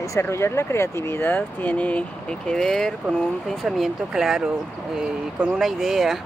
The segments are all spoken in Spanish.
desarrollar la creatividad tiene eh, que ver con un pensamiento claro, eh, con una idea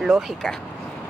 lógica.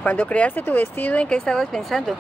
Cuando creaste tu vestido, ¿en qué estabas pensando?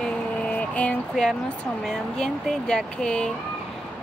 Eh, en cuidar nuestro medio ambiente, ya que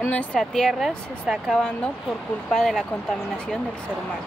nuestra tierra se está acabando por culpa de la contaminación del ser humano.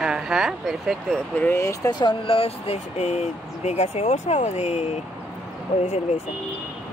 Ajá, perfecto. Pero estos son los de, de gaseosa o de, o de cerveza?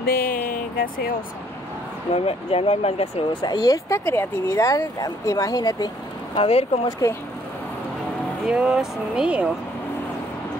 De gaseosa ya no hay más gaseosa. Y esta creatividad, imagínate, a ver cómo es que, Dios mío,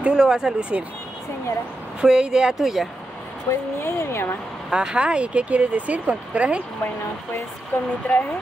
tú lo vas a lucir. Señora. ¿Fue idea tuya? Pues mía y de mi mamá. Ajá, ¿y qué quieres decir con tu traje? Bueno, pues con mi traje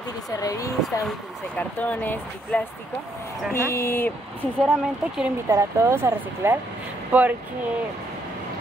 utilicé revistas, utilicé cartones y plástico. Y sinceramente quiero invitar a todos a reciclar porque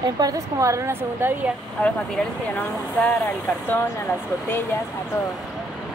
en parte es como darle una segunda vía a los materiales que ya no vamos a usar, al cartón, a las botellas, a todo.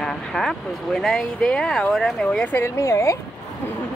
Ajá, pues buena idea. Ahora me voy a hacer el mío, ¿eh?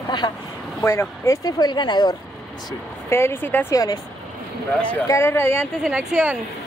bueno, este fue el ganador. Sí. Felicitaciones. Gracias. Caras radiantes en acción.